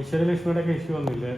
ഐശ്വര്യലക്ഷ്മിയുടെ ഒക്കെ ഇഷ്യൂ ഒന്നുമില്ലേ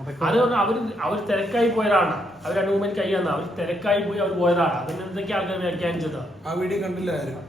അത് അതൊക്കെ പറഞ്ഞാൽ അവർ അവർ തിരക്കായി പോയതാണ്. അവർ രണ്ട് മൂന്ന് മണിക്ക് തന്ന അവർ തിരക്കായി പോയി അവർ പോയതാണ്. അതിന് എന്തൊക്കെ ആൾക്കാർ വ്യാഖ്യാനം ചെയ്തത്? ആ വീഡിയോ കണ്ടില്ല ആരും.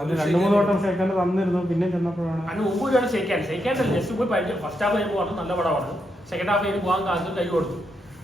അത് രണ്ടു മൂന്ന് വട്ടം ഷേക്കാണ്ട് തന്നിരുന്നു പിന്നെ ചെന്നപ്പോഴാണ് അതിന് മുമ്പ് ഒരു ഷേക്കാൻ ഷെയ്ക്കാനല്ല ജസ്റ്റ് പോയി പരിചയം ഫസ്റ്റ് ഹാഫ് കഴിഞ്ഞ് പോകണം നല്ല പടമാണ്. സെക്കൻഡ് ഹാഫ് കഴിഞ്ഞ് പോകാൻ കാണിച്ചു കൈ കൊടുത്തു.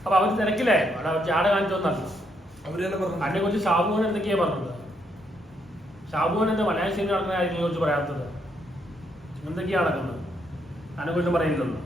അപ്പൊ അവർ തിരക്കില്ലേ? അവിടെ അവർ ജാട കാണിച്ചൊന്നല്ല അതിനെ കുറിച്ച് ഷാബുവിന് എന്തൊക്കെയാ പറഞ്ഞത്? ഷാബുവിന് എന്താ മലയാള സിനിമ നടക്കുന്ന കാര്യങ്ങളെ കുറിച്ച് പറയാത്തത്? എന്തൊക്കെയാണ് നടക്കുന്നത്? അതിനെ കുറിച്ച് പറയുന്നില്ലല്ലോ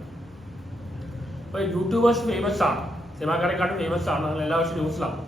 ഇപ്പൊ യൂട്യൂബേഴ്സ് ഫേമസ് ആണ്. സിനിമാക്കാരെക്കാട്ടും ഫേമസ് ആണ്. ഞങ്ങൾ എല്ലാ വർഷവും ന്യൂസിലാണ്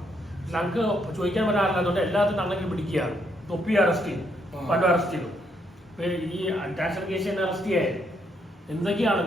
ഞങ്ങൾക്ക് ചോദിക്കാൻ പറ്റാറില്ല അതുകൊണ്ട് എല്ലാത്തിനും ഞങ്ങൾക്ക് പിടിക്കുകയാണ്. തൊപ്പി അറസ്റ്റ് ചെയ്തു. പണ്ട് അറസ്റ്റ് ചെയ്തു. ഈ അറ്റാഷൻ കേസ് തന്നെ അറസ്റ്റ് ചെയ്യാൻ. എന്തൊക്കെയാണ്?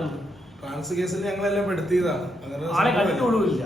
ട്രാൻസ് കേസിൽ ഞങ്ങളെല്ലാം പെടുത്തിയതാണ്. ആളെ സംഭവമില്ല. കണ്ടിട്ടുള്ളൂല്ല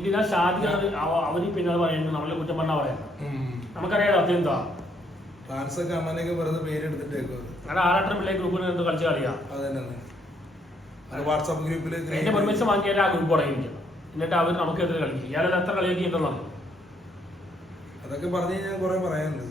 ഇതാ ഷാദി അവർ പിന്നെ പറയുന്നത് നമ്മളെ കുറ്റം പറഞ്ഞാ പറയാം ഉം. നമുക്കറിയാലോ അത് എന്താ ട്രാൻസ് ഒക്കെ അമ്മനൊക്കെ വെറുതെ പേരെടുത്തിട്ടേക്കും ആറാട്ടം പിള്ളേ ഗ്രൂപ്പിൽ എന്ത് കളിച്ച് കളിയാ. അത് അത് വാട്സാപ്പ് ഗ്രൂപ്പിൽ എന്റെ പെർമിഷൻ വാങ്ങിയാൽ ആ ഗ്രൂപ്പ് തുടങ്ങിയിരിക്കും എന്നിട്ട് അവർ നമുക്ക് എതിരെ കളിക്കും. ഇയാളെല്ലാം എത്ര കളിയാക്കിയിട്ടുള്ള അതൊക്കെ പറഞ്ഞു കഴിഞ്ഞാൽ കുറെ പറയാനുണ്ട്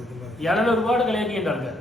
ഇയാളെ ഒരുപാട് കളിയാക്കിയിട്ടുണ്ട് ആൾക്കാർ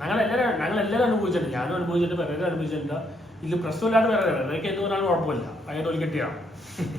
ഞങ്ങൾ എല്ലാവരും ഞങ്ങൾ എല്ലാവരും അനുഭവിച്ചിട്ടുണ്ട്. ഞാനും അനുഭവിച്ചിട്ട് വേറെ അനുഭവിച്ചിട്ടുണ്ട്. ഇതിൽ പ്രശ്നമില്ലാതെ വേറെ വേറെയൊക്കെ എന്ത് പറഞ്ഞാലും കുഴപ്പമില്ല. അതിന്റെ ഒരു കെട്ടിയാണ്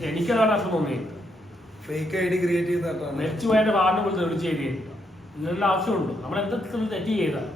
എനിക്കതാണ് അസുഖം തോന്നിയത് ഫേക്ക് ഐ ഡി ക്രിയേറ്റ് ചെയ്തിട്ടാണ് മരിച്ചു പോയതിന്റെ വാർഡിനെ വിളിച്ച് വിളിച്ച് ചെയ്തിട്ടുണ്ട് ഇതിനുള്ള ആവശ്യമുണ്ട്. നമ്മൾ എന്തെങ്കിലും തെറ്റ് ചെയ്താൽ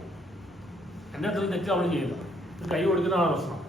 എന്റെ എന്തെങ്കിലും തെറ്റ് നമ്മൾ ചെയ്താൽ കൈ കൊടുക്കുന്നതാണ് പ്രശ്നം.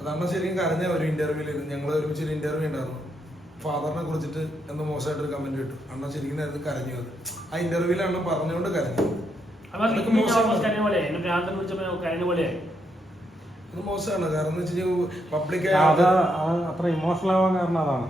അതാണ് ശരിക്കും കരഞ്ഞ ഒരു ഇന്റർവ്യൂൽ ഞങ്ങൾ ഒരുമിച്ച് ഒരു ഇന്റർവ്യൂ ഉണ്ടായിരുന്നു. ഫാദറിനെ കുറിച്ചിട്ട് എന്തോ മോശമായിട്ടൊരു കമന്റ് കിട്ടും അണ്ണ ശരിക്കും നേരത്തെ കരഞ്ഞു അത്. ആ ഇന്റർവ്യൂൽ അണ്ണ പറഞ്ഞുകൊണ്ട് കരഞ്ഞു. അത് മോശമാണ്. കാരണം എന്ന് വെച്ചാൽ പബ്ലിക് ആ അത്ര ഇമോഷണൽ ആവാൻ കാരണം അതാണ്.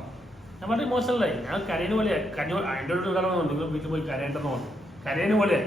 ഇമോഷണലായി ഞാൻ കരയുന്ന പോലെ കരഞ്ഞ അതിന്റെ ഒരു ഉദാഹരണം നിങ്ങൾ വീട്ടിൽ പോയി കരയേണ്ടെന്ന് പറഞ്ഞു കരയുന്ന പോലെ.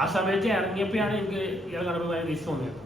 ആ സമയത്ത് ഇറങ്ങിയപ്പോഴാണ് എനിക്ക് ഇയാൾ കണ്ടപ്പോൾ ഭയങ്കര ദേഷ്യം തോന്നിയത്.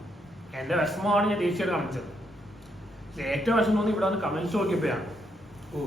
എന്റെ വിഷമമാണ് ഞാൻ ദേഷ്യമായിട്ട് കാണിച്ചത്. ഏറ്റവും വിഷമം തോന്നി ഇവിടെ വന്ന് കമന്റ്സ് നോക്കിയപ്പോഴാണ്. ഓ.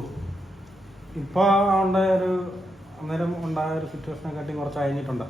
ഇപ്പൊ ഉണ്ടായ ഒരു അന്നേരം ഉണ്ടായ ഒരു സിറ്റുവേഷനെ കാട്ടി കുറച്ച് അയഞ്ഞിട്ടുണ്ട്?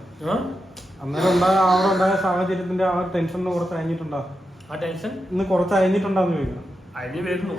അന്നേരം ഉണ്ടായ അവിടെ ഉണ്ടായ സാഹചര്യത്തിന്റെ ആ ടെൻഷൻ കുറച്ച് അയഞ്ഞിട്ടുണ്ടോ? ആ ടെൻഷൻ ഇന്ന് കുറച്ച് അയഞ്ഞിട്ടുണ്ടാന്ന് ചോദിക്കണം അതിന് വരുന്നു.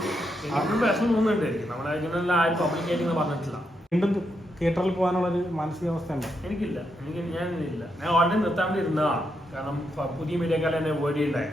എനിക്കും വിഷമം തോന്നുന്നുണ്ടായിരിക്കും. നമ്മളെ ഇങ്ങനെയുള്ള ആരും പബ്ലിക്കായിട്ട് പറഞ്ഞിട്ടില്ല. വീണ്ടും തിയേറ്ററിൽ പോകാനുള്ള ഒരു മാനസികാവസ്ഥ ഉണ്ട് എനിക്കില്ല. എനിക്ക് ഞാൻ ഇല്ല ഞാൻ ഓൾറെഡി നിർത്താൻ വേണ്ടി ഇരുന്നതാണ്. കാരണം പുതിയ മീഡിയക്കാരെ എന്നെ ചെയ്യണ്ടായി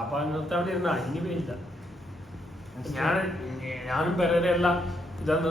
അപ്പൊ അങ്ങനത്തെ അവിടെ ഇരുന്ന. ഇനി പേരില്ല. ഞാൻ ഞാനും പെരേരെ എല്ലാം ഇതൊന്ന്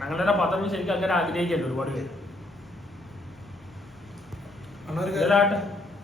ഞങ്ങളുടെ പത്രം ശരിക്കും അങ്ങനെ ആഗ്രഹിക്കല്ലോ ഒരുപാട് പേര്?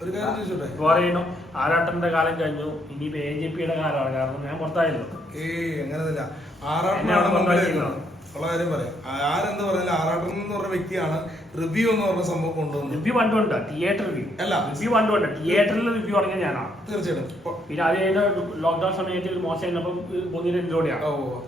ഒരു കാര്യം ചോദിച്ചോട്ടെ? പറയുന്നു ആറാട്ടന്റെ കാലം കഴിഞ്ഞു. ഇനി എ ജെ പിയുടെ കാലമാണ്. കാരണം ഞാൻ പുറത്തായല്ലോ. ഏയ് അങ്ങനല്ല എന്നെ ആറാട്ടനാണ് ഉള്ള കാര്യം പറയാം. ആരെന്ത് പറഞ്ഞാലും ആറാട്ടം എന്ന് പറഞ്ഞ വ്യക്തിയാണ് റിവ്യൂ എന്ന് പറഞ്ഞ സംഭവം കൊണ്ടുവന്നത്. റിവ്യൂ പണ്ടുണ്ട് തിയേറ്റർ റിവ്യൂ അല്ല. റിവ്യൂ പണ്ടുണ്ട് തിയേറ്ററിൽ റിവ്യൂ തുടങ്ങിയ ഞാനാണ് തീർച്ചയായിട്ടും. പിന്നെ അത് കഴിഞ്ഞ ലോക്ക്ഡൌൺ സമയത്ത് ഒരു മോശം കഴിഞ്ഞപ്പം പൊന്നിയുടെ എന്തിലൂടെയാണ് ഓ, ഓ.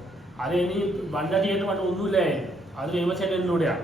അത് കഴിഞ്ഞ് ബണ്ട തിയേറ്റർ പണ്ട് ഒന്നുമില്ലായിരുന്നു. അത് ഫേമസ് ആയിട്ട്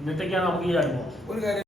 ഇന്നത്തേക്കാണ് നമുക്ക് ഈ അനുഭവം? ഒരു കാര്യം